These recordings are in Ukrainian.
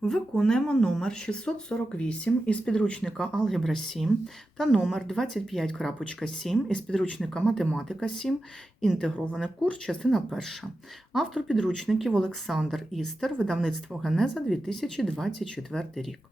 Виконуємо номер 648 із підручника Алгебра 7 та номер 25.7 із підручника Математика 7, інтегрований курс, частина перша. Автор підручників Олександр Істер, видавництво Генеза 2024 рік.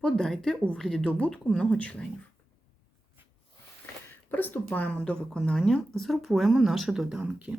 Подайте у вигляді добутку многочленів. Приступаємо до виконання, згрупуємо наші доданки.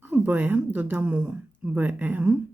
АБ додамо БМ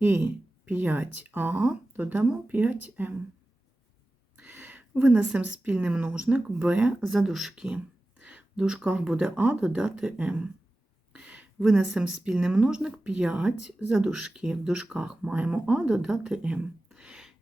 і 5А додамо 5М. Винесемо спільний множник Б за дужки. В дужках буде А додати М. Винесемо спільний множник 5 за дужки. В дужках маємо А додати М.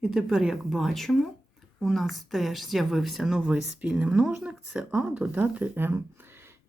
І тепер, як бачимо, у нас теж з'явився новий спільний множник це А додати М,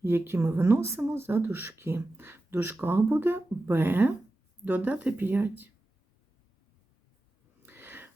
який ми виносимо за дужки. В дужках буде Б додати 5.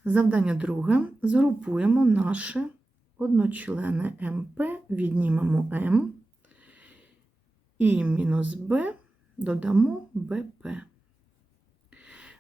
Завдання друге. Згрупуємо наші одночлени МП, віднімемо М і мінус Б додамо БП.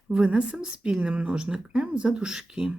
Винесемо спільний множник М за дужки.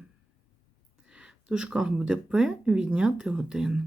В дужках буде П відняти 1.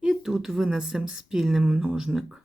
І тут винесемо спільний множник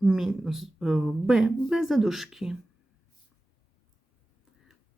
мінус е, Б, Б за дужки.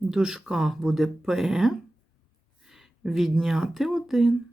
Дужках буде П відняти 1.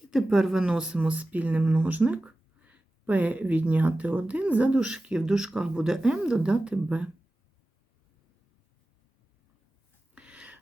І тепер виносимо спільний множник П відняти 1 за дужки. В дужках буде М додати Б.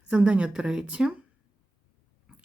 Завдання третє.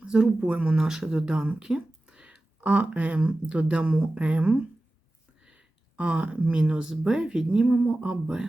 Згрупуємо наші доданки. АМ додамо М, А мінус Б віднімемо АБ.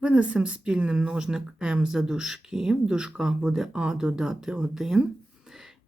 Винесемо спільний множник М за дужки. В дужках буде А додати 1.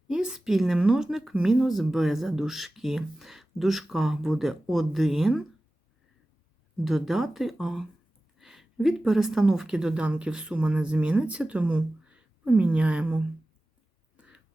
І спільний множник мінус Б за дужки. В дужках буде 1 додати А. Від перестановки доданків сума не зміниться, тому поміняємо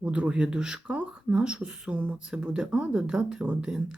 у других дужках нашу суму. Це буде А додати 1.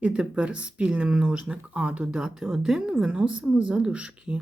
І тепер спільний множник А додати 1 виносимо за дужки.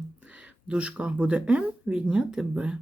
Дужках буде М відняти Б.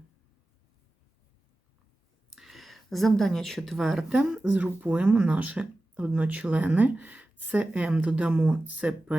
Завдання четверте. Згрупуємо наші одночлени. Це додамо ЦП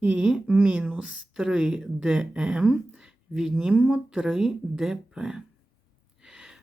і мінус 3ДМ віднімемо 3ДП.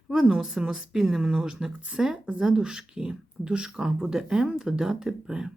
Виносимо спільний множник С за дужки. В дужках буде М додати П.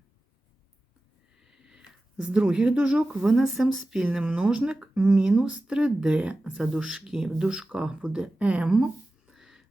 З других дужок винесемо спільний множник мінус 3D за дужки. В дужках буде М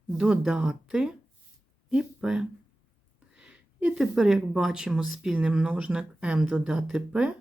додати і П. І тепер, як бачимо, спільний множник М додати П,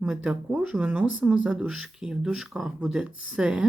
ми також виносимо за дужки. В дужках буде С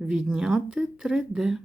відняти 3D.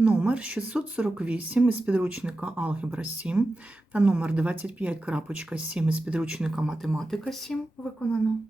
Номер 648 із підручника Алгебра 7 та номер 25.7 із підручника Математика 7 виконано.